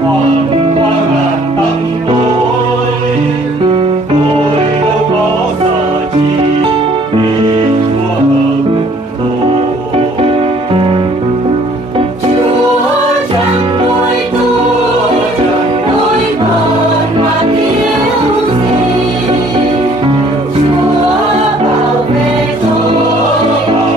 缓缓登楼，唯有暮色迟。